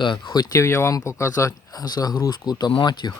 Так, хотів я вам показати загрузку томатів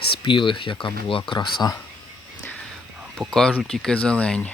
спілих, яка була краса. Покажу тільки зелені.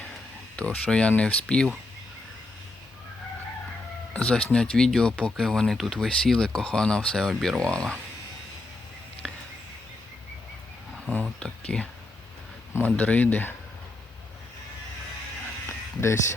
То що я не вспів засняти відео, поки вони тут висіли, кохана все обірвала. Ось такі мадриди. Десь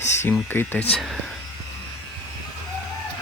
сім китець.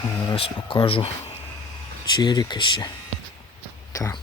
Зараз покажу черіки ще. Так.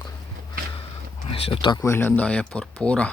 Ось отак виглядає порпора.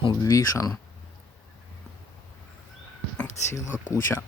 Обвішана. Ціла куча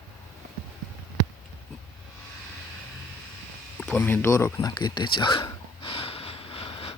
помідорок на китицях.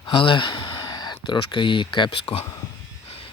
Але трошки її кепсько.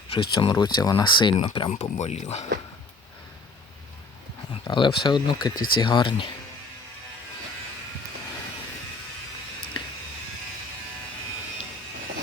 Щось в цьому році вона сильно прям поболіла. Але все одно китиці гарні.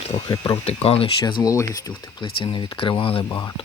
Трохи провтикали ще з вологістю в теплиці не відкривали багато.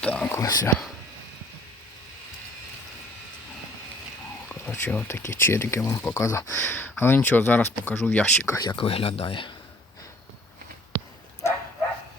Так, ось. Коротше, отакі черіки вам показав. Але нічого, зараз покажу в ящиках, як виглядає.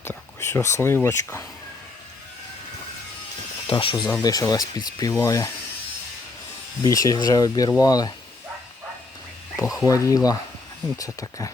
Так, ось сливочка. Та, що залишилась, підспіває. Більшість вже обірвали. Похворіла. І це таке.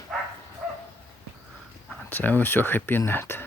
Це ось хепінет.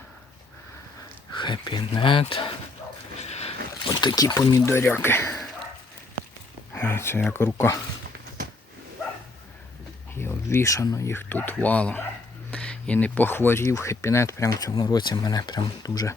Хепінет. Ось такі помідоряки. Це як рука. І обвішано їх тут валом. І не похворів хепінет прямо в цьому році мене прям дуже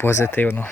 позитивно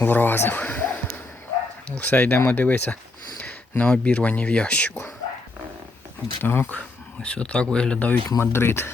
вразив. Ну все, йдемо дивитися на обірвані в ящику. Так, ось отак виглядають Мадрид.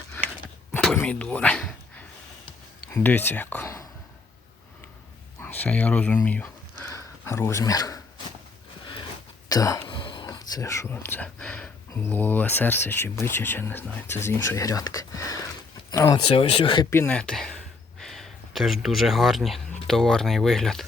Помідори. Дивіться як. Все я розумію. Розмір. Так, це що це? Голове серце чи биче, чи не знаю, це з іншої грядки. А Оце ось хепінети. Теж дуже гарні, товарний вигляд.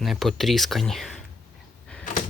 Не потріскані.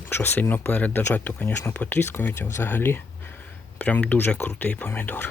Якщо сильно передержать, то, звісно, потріскають, а взагалі прям дуже крутий помідор.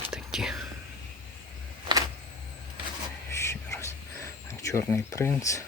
Ось такі. Ще раз. Чорний принц.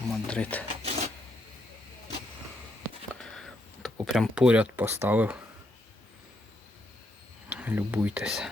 Мадрид. Таку прям поряд поставив. Любуйтеся.